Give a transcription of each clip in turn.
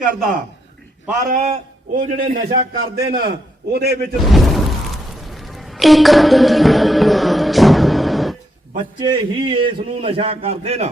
ਕਰਦਾ। ਪਰ ਉਹ ਜਿਹੜੇ ਨਸ਼ਾ ਕਰਦੇ ਨੇ ਉਹਦੇ ਵਿੱਚ ਇੱਕ ਬੱਚੇ ਹੀ ਇਸ ਨੂੰ ਨਸ਼ਾ ਕਰਦੇ ਨਾ।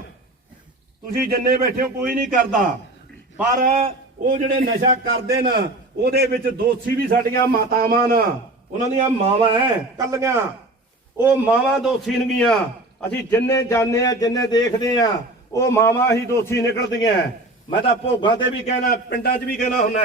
ਤੁਸੀਂ ਜਿੰਨੇ ਬੈਠੇ ਹੋ ਕੋਈ ਨਹੀਂ ਕਰਦਾ। ਪਰ ਉਹ ਜਿਹੜੇ ਨਸ਼ਾ ਕਰਦੇ ਨੇ ਉਹਦੇ ਵਿੱਚ ਦੋਸ਼ੀ ਵੀ ਸਾਡੀਆਂ ਮਾਤਾਵਾਂ ਨਾ। ਉਹਨਾਂ ਦੀਆਂ ਮਾਵਾਂ ਐ ਕੱਲੀਆਂ ਉਹ ਮਾਵਾਂ ਦੋਸ਼ੀ ਨਗੀਆਂ। ਅਸੀਂ ਜਿੰਨੇ ਜਾਣਦੇ ਆ ਜਿੰਨੇ ਦੇਖਦੇ ਆ ਉਹ ਮਾਵਾਂ ਹੀ ਦੋਸ਼ੀ ਨਿਕਲਦੀਆਂ। ਮੈਂ ਤਾਂ ਭੋਗਾਂ ਤੇ ਵੀ ਕਹਿਣਾ ਪਿੰਡਾਂ 'ਚ ਵੀ ਕਹਿਣਾ ਹੁੰਦਾ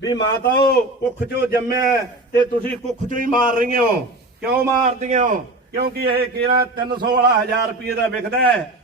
ਵੀ ਮਾਤਾ ਉਹ ਕੁੱਖ ਚੋਂ ਜੰਮਿਆ ਤੇ ਤੁਸੀਂ ਕੁੱਖ ਚੋਂ ਹੀ ਮਾਰ ਰਹੀਆਂ ਹੋ। ਕਿਉਂ ਮਾਰਦੀਆਂ ਹੋ? ਕਿਉਂਕਿ ਇਹ ਕਿਹੜਾ 300 ਵਾਲਾ 1000 ਰੁਪਏ ਦਾ ਵਿਕਦਾ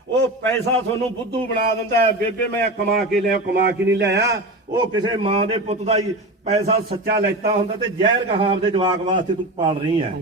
ਉਹ ਪੈਸਾ ਤੁਹਾਨੂੰ ਬੁੱਧੂ ਬਣਾ ਦਿੰਦਾ ਬੇਬੇ ਮੈਂ ਕਮਾ ਕੇ ਲਿਆ ਕਮਾ ਕੇ ਨਹੀਂ ਲਿਆਇਆ। ਉਹ ਕਿਸੇ ਮਾਂ ਦੇ ਪੁੱਤ ਦਾ ਹੀ ਪੈਸਾ ਸੱਚਾ ਲੈਤਾ ਹੁੰਦਾ ਤੇ ਜ਼ਹਿਰ ਕਹਾਵ ਦੇ ਜਵਾਕ ਵਾਸਤੇ ਤੂੰ ਪਾਲ ਰਹੀ ਹੈ?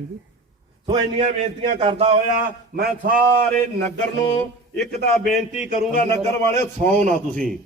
ਸੋ ਇੰਨੀਆਂ ਬੇਨਤੀਆਂ ਕਰਦਾ ਹੋਇਆ ਮੈਂ ਸਾਰੇ ਨਗਰ ਨੂੰ ਇੱਕ ਤਾਂ ਬੇਨਤੀ ਕਰੂੰਗਾ ਨਗਰ ਵਾਲਿਓ ਸੌ ਨਾ ਤੁਸੀਂ।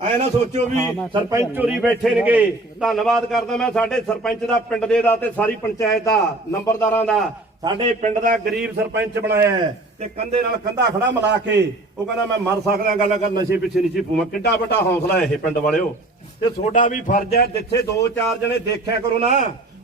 ਐ ਨਾ ਸੋਚੋ ਵੀ ਸਰਪੰਚ ਚੋਰੀ ਬੈਠੇ ਨੇਗੇ। ਧੰਨਵਾਦ ਕਰਦਾ ਮੈਂ ਸਾਡੇ ਸਰਪੰਚ ਦਾ ਪਿੰਡ ਦੇ ਦਾ ਤੇ ਸਾਰੀ ਪੰਚਾਇਤ ਦਾ ਨੰਬਰਦਾਰਾਂ ਦਾ। ਸਾਡੇ ਪਿੰਡ ਦਾ ਗਰੀਬ ਸਰਪੰਚ ਬਣਾਇਆ ਹੈ ਤੇ ਕੰਧੇ ਨਾਲ ਕੰਧਾ ਖੜਾ ਮਿਲਾ ਕੇ ਉਹ ਕਹਿੰਦਾ ਮੈਂ ਮਰ ਸਕਦਾ ਗੱਲ ਕਰ ਨਸ਼ੇ ਪਿੱਛੇ ਨਹੀਂ ਪੂਮਾ ਕਿੱਡਾ ਵੱਡਾ ਹੌਸਲਾ ਇਹ ਪਿੰਡ ਵਾਲਿਓ। ਤੇ ਤੁਹਾਡਾ ਵੀ ਫਰਜ਼ ਹੈ ਜਿੱਥੇ ਦੋ ਚਾਰ ਜਣੇ ਦੇਖਿਆ ਕਰੋ ਨਾ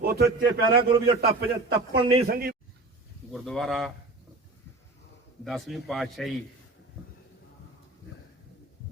ਉੱਥੇ ਉੱਚੇ ਪਿਆਰਾ ਕਰੋ ਵੀ ਟੱਪ ਜਾ- ਟੱਪਣ ਨਹੀਂ ਸੰਗੀ। ਗੁਰਦੁਆਰਾ 10ਵੀਂ ਪਾਤਸ਼ਾਹੀ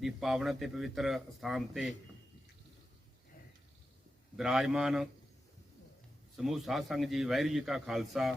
ਦੀ ਪਾਵਨ ਤੇ ਪਵਿੱਤਰ ਸਥਾਨ ਤੇ ਵਿਰਾਜਮਾਨ ਸਮੂਹ ਸਾਧ ਸੰਗਤ ਜੀ, ਵਾਹਿਗੁਰੂ ਜੀ ਕਾ ਖਾਲਸਾ,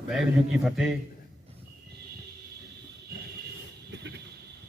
ਵਾਹਿਗੁਰੂ ਜੀ ਕੀ ਫਤਿਹ।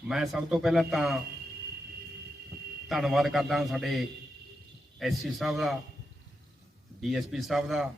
ਮੈਂ ਸਭ ਤੋਂ ਪਹਿਲਾਂ ਤਾਂ ਧੰਨਵਾਦ ਕਰਦਾ ਹਾਂ ਸਾਡੇ ਐਸਸੀ ਸਾਹਿਬ ਦਾ ਡੀਐਸਪੀ ਸਾਹਿਬ ਦਾ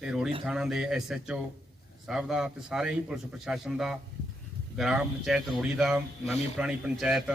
ਤੇ ਰੋੜੀ ਥਾਣਾ ਦੇ ਐਸਐਚਓ ਸਾਹਿਬ ਦਾ ਤੇ ਸਾਰੇ ਹੀ ਪੁਲਿਸ ਪ੍ਰਸ਼ਾਸਨ ਦਾ ਗ੍ਰਾਮ ਪੰਚਾਇਤ ਰੋੜੀ ਦਾ, ਨਵੀਂ ਪੁਰਾਣੀ ਪੰਚਾਇਤ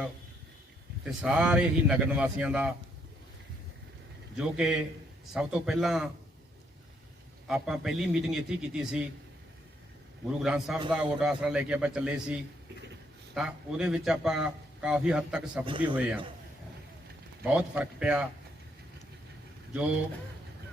ਤੇ ਸਾਰੇ ਹੀ ਨਗਰ ਨਿਵਾਸੀਆਂ ਦਾ, ਜੋ ਕਿ ਸਭ ਤੋਂ ਪਹਿਲਾਂ ਆਪਾਂ ਪਹਿਲੀ ਮੀਟਿੰਗ ਇੱਥੇ ਕੀਤੀ ਸੀ। ਗੁਰੂ ਗ੍ਰੰਥ ਸਾਹਿਬ ਦਾ ਓਟ ਆਸਰਾ ਲੈ ਕੇ ਆਪਾਂ ਚੱਲੇ ਸੀ। ਤਾਂ ਉਹਦੇ ਵਿੱਚ ਆਪਾਂ ਕਾਫੀ ਹੱਦ ਤੱਕ ਸਫਲ ਵੀ ਹੋਏ ਆ ਬਹੁਤ ਫ਼ਰਕ ਪਿਆ ਜੋ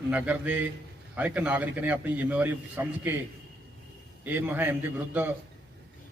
ਨਗਰ ਦੇ ਹਰ ਇੱਕ ਨਾਗਰਿਕ ਨੇ ਆਪਣੀ ਜ਼ਿੰਮੇਵਾਰੀ ਸਮਝ ਕੇ ਇਹ ਮੁਹਿੰਮ ਦੇ ਵਿਰੁੱਧ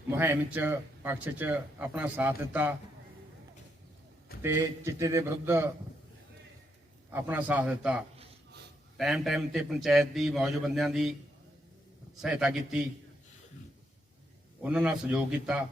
ਮੁਹਿੰਮ 'ਚ ਪਕਸ਼ 'ਚ ਆਪਣਾ ਸਾਥ ਦਿੱਤਾ ਤੇ ਚਿੱਟੇ ਦੇ ਵਿਰੁੱਧ ਆਪਣਾ ਸਾਥ ਦਿੱਤਾ। ਟਾਈਮ ਟਾਈਮ ਤੇ ਪੰਚਾਇਤ ਦੀ, ਮੌਜੂਦ ਬੰਦਿਆਂ ਦੀ ਸਹਾਇਤਾ ਕੀਤੀ। ਉਹਨਾਂ ਨਾਲ ਸਹਿਯੋਗ ਕੀਤਾ।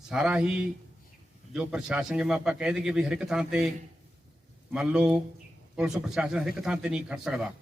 ਸਾਰਾ ਹੀ ਜੋ ਪ੍ਰਸ਼ਾਸਨ, ਜਿਵੇਂ ਆਪਾਂ ਕਹਿ ਦਈਏ ਵੀ ਹਰ ਇੱਕ ਥਾਂ ਤੇ ਮੰਨ ਲਓ ਪੁਲਿਸ ਪ੍ਰਸ਼ਾਸਨ ਹਰ ਇੱਕ ਥਾਂ ਤੇ ਨਹੀਂ ਖੜ ਸਕਦਾ।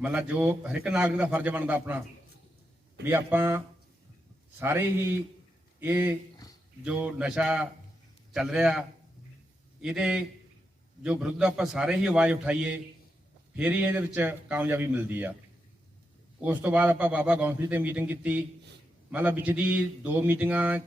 ਮਤਲਬ ਜੋ ਹਰ ਇੱਕ ਨਾਗਰਿਕ ਦਾ ਫਰਜ਼ ਬਣਦਾ ਆਪਣਾ। ਵੀ ਆਪਾਂ ਸਾਰੇ ਹੀ ਇਹ ਜੋ ਨਸ਼ਾ ਚੱਲ ਰਿਹਾ, ਇਹਦੇ ਜੋ ਵਿਰੁੱਧ ਆਪਾਂ ਸਾਰੇ ਹੀ ਆਵਾਜ਼ ਉਠਾਈਏ, ਫਿਰ ਹੀ ਇਹਦੇ ਵਿੱਚ ਕਾਮਯਾਬੀ ਮਿਲਦੀ ਆ। ਉਸ ਤੋਂ ਬਾਅਦ ਆਪਾਂ ਬਾਬਾ ਗੌਂਫਰੀ ਤੇ ਮੀਟਿੰਗ ਕੀਤੀ। ਮਤਲਬ ਵਿੱਚ ਦੀ ਦੋ ਮੀਟਿੰਗਾਂ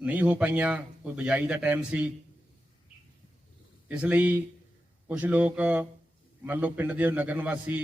ਨਹੀਂ ਹੋ ਪਾਈਆਂ, ਕੋਈ ਬਜਾਈ ਦਾ ਟਾਈਮ ਸੀ। ਇਸ ਲਈ ਕੁਝ ਲੋਕ ਮੰਨ ਲਓ ਪਿੰਡ ਦੇ ਨਗਰ ਨਿਵਾਸੀ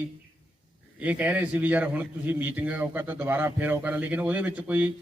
ਇਹ ਕਹਿ ਰਹੇ ਸੀ ਵੀ ਯਾਰ ਹੁਣ ਤੁਸੀਂ ਮੀਟਿੰਗ ਉਹ ਕਰਤਾ ਦੁਬਾਰਾ ਫੇਰ ਉਹ ਕਰ, ਲੇਕਿਨ ਉਹਦੇ ਵਿੱਚ ਕੋਈ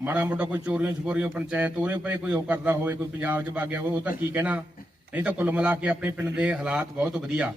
ਮਾੜਾ ਮੋਟਾ ਕੋਈ ਚੋਰੀਆਂ ਛਪੋਰੀਆਂ ਪੰਚਾਇਤ ਉਹਦੇ ਉੱਪਰ ਕੋਈ ਉਹ ਕਰਦਾ ਹੋਵੇ, ਕੋਈ ਪੰਜਾਬ 'ਚ ਵਗ ਗਿਆ ਹੋਵੇ, ਉਹ ਤਾਂ ਕੀ ਕਹਿਣਾ? ਨਹੀਂ ਤਾਂ ਕੁੱਲ ਮਿਲਾ ਕੇ ਆਪਣੇ ਪਿੰਡ ਦੇ ਹਾਲਾਤ ਬਹੁਤ ਵਧੀਆ।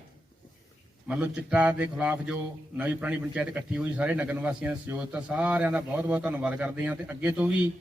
ਮੰਨ ਲਓ ਚਿੱਟਾ ਦੇ ਖਿਲਾਫ ਜੋ ਨਵੀਂ ਪੁਰਾਣੀ ਪੰਚਾਇਤ ਇਕੱਠੀ ਹੋਈ, ਸਾਰੇ ਨਗਰ ਨਿਵਾਸੀਆਂ ਦਾ ਸਹਿਯੋਗ ਤਾਂ ਸਾਰਿਆਂ ਦਾ ਬਹੁਤ ਬਹੁਤ ਧੰਨਵਾਦ ਕਰਦੇ ਹਾਂ ਤੇ ਅੱਗੇ ਤੋਂ ਵੀ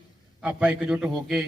ਆਪਾਂ ਇਕਜੁੱਟ ਹੋ ਕੇ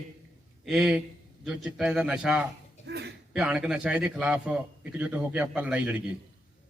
ਇਹ ਜੋ ਚਿੱਟਾ ਦਾ ਨਸ਼ਾ, ਭਿਆਨਕ ਨਸ਼ਾ ਇਹਦੇ ਖਿਲਾਫ ਇਕਜੁੱਟ ਹੋ ਕੇ ਆਪਾਂ ਲੜਾਈ ਲੜੀਏ।